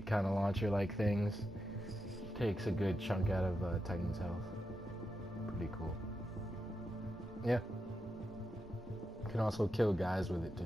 grenade kind of launcher like things. Takes a good chunk out of uh, Titan's health. Pretty cool. Yeah. Can also kill guys with it too.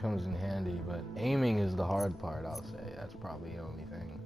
Comes in handy, but aiming is the hard part, I'll say. That's probably the only thing.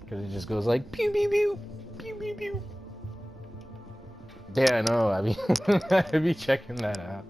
Because it just goes like pew pew pew, pew pew pew. Yeah, I know. I mean, I'd be checking that out.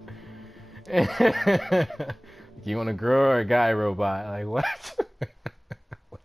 You want a girl or a guy robot? Like what? what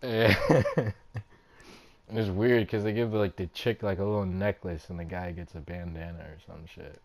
the? it's weird because they give like the chick like a little necklace and the guy gets a bandana or some shit.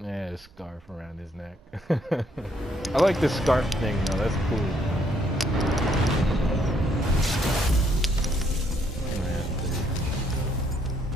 Yeah, a scarf around his neck. I like the scarf thing though. That's cool.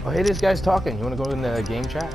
Oh, hey, this guy's talking. You want to go in the game chat?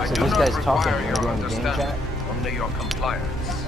I So do this guy's talking. require You wanna your in the game chat? understanding, only your compliance.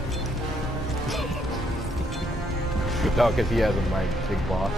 No, because he has a mic, big boss.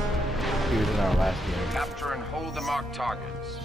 He was in our last game. Capture and hold the marked targets.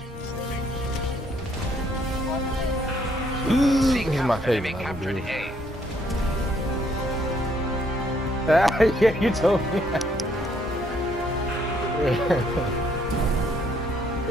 This See is my favorite enemy captured dude. A. yeah, you told me.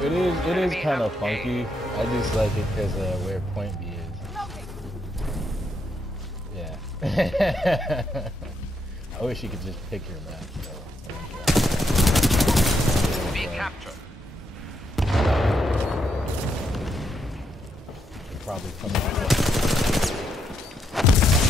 it is. It is kind of funky. I just like it because uh, where Point B is. Yeah. I wish you could just pick your map. though. Be captured. Probably come.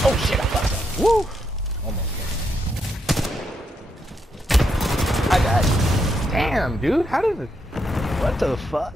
Oh shit! I fucked up. Woo! Almost. I died. Damn, dude. How did it? What the fuck?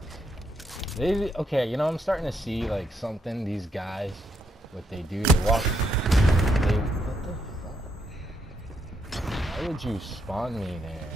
They okay. You know, I'm starting to see like something. These guys, what they do, they walk. They what the fuck? Why would you spawn me there?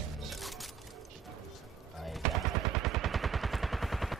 I died.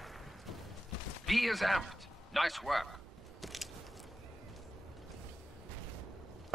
B is amped. Nice work.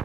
Oh,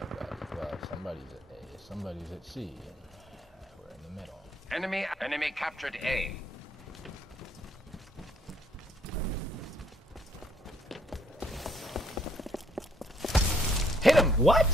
Nobody. Well, somebody's at A. Somebody's at C. And we're in the middle. Enemy enemy captured A. Hit him! What?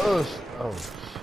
Oh, oh shit.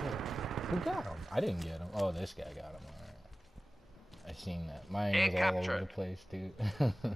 Who got him? I didn't get him. Oh, this guy got him. Alright. I seen that. Mine was all over the place, dude.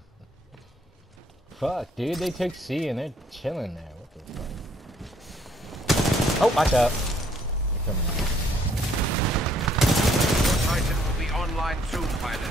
fuck, dude. They took C and they're chilling there. What the fuck? Oh, watch out. They're coming out. Titan will be online soon, pilot.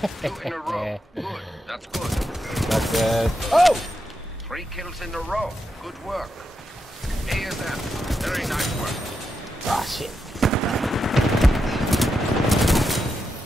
Two in a row. Good. That's good. That's good. Oh! Three kills in a row. Good work. A is. Very nice work. Ah, shit.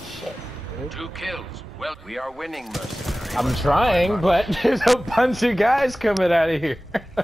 Shit. dude. Two kills. Well, we are winning, mercenary. I'm trying, but there's a bunch of guys coming out of here.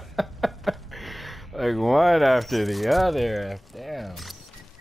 like one after the other. Damn.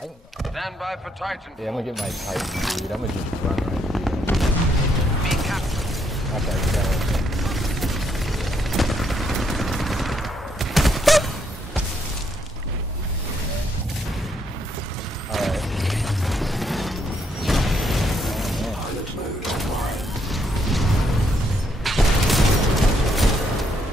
I, Stand by for Titan. yeah, I'm gonna get my Titan, dude. I'm gonna just run right through Be captured. them. Okay,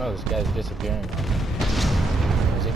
I don't know. This guy's disappearing. Is he?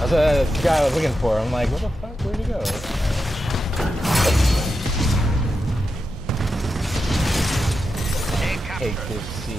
That's the guy I was looking for. I'm like, what the fuck? Where'd he go? Take this C.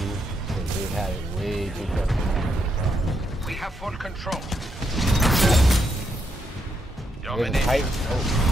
Because they had it way too quick. We have full control. There's a Domination. Oh.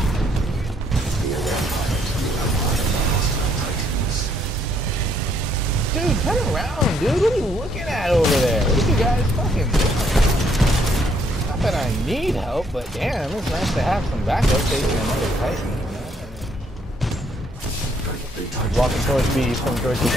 Dude, turn around, dude. What are you looking at over there? What are you guys fucking doing? Not that I need help, but damn, it's nice to have some backup facing another Titan. walking towards me, he's coming towards me.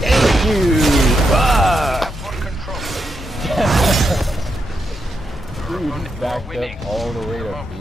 Thank you! Fuck! Dude, backed up all the way to. B.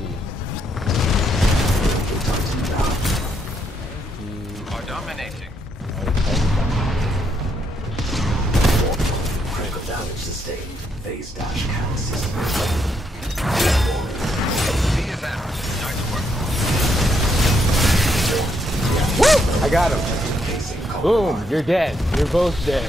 got him. Boom, you're dead. You're both dead.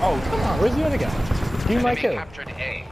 Oh, come on. Where's the other guy? Me my kill. captured A.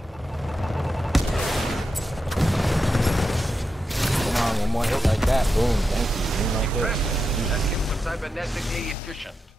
Come on, one more hit like that. Boom, thank you. Me my kill. Impressive. That kill cybernetically efficient.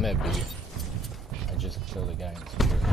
I'm at B. I just killed a guy in security.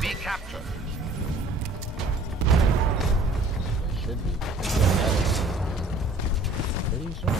B captured. They should be. Pretty sure.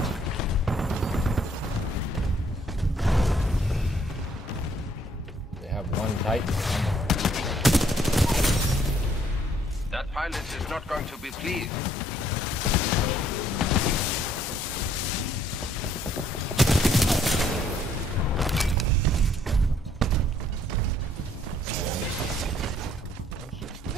They have one Titan. That pilot is not going to be pleased.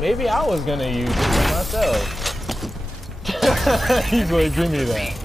Maybe I was gonna use it myself. He's like, give me that.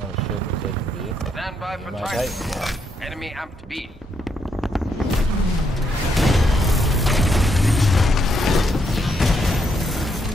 Oh shit, they're B. Stand by for. Titan. Enemy amped B.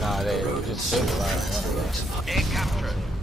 Nah, they just last one. A captured.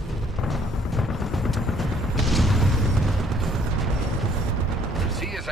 C.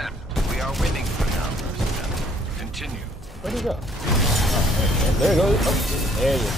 We are winning for now, personnel. Continue. Where'd he go? Oh, there, there he goes. Oh, there you go.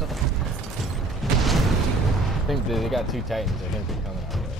I think they, they got two Titans. I think they're coming our way.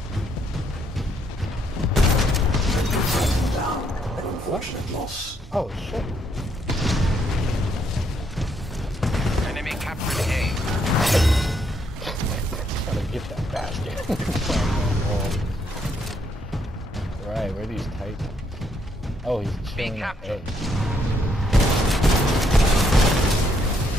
down. An unfortunate loss. Oh shit.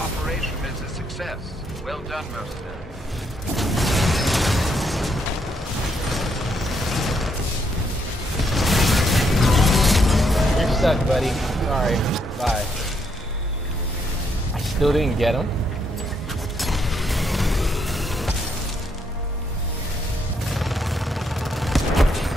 Operation is a success. Well done, mercenary. You're stuck, buddy. Sorry. Bye. Still didn't get him.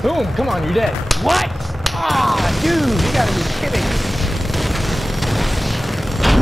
Boom! Come on, you're dead. What? Ah, dude, you gotta be kidding.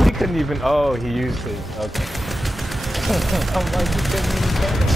He couldn't even. Oh, he used his. Okay. I'm like, he couldn't even get it.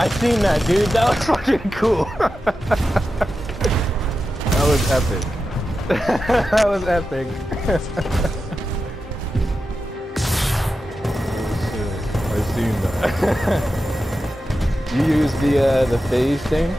I seen that, dude. That was fucking cool. that was epic. That was epic. I seen that. you used the uh, the phase thing.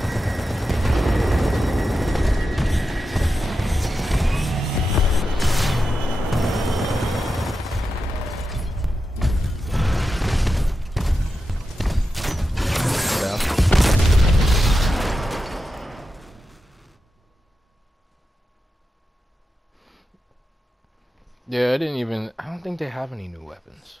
Yeah, I didn't even. I don't think they have any new weapons.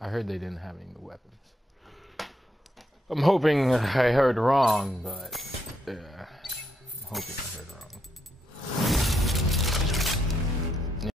I heard they didn't have any new weapons. I'm hoping I heard wrong, but yeah, I'm hoping I heard wrong.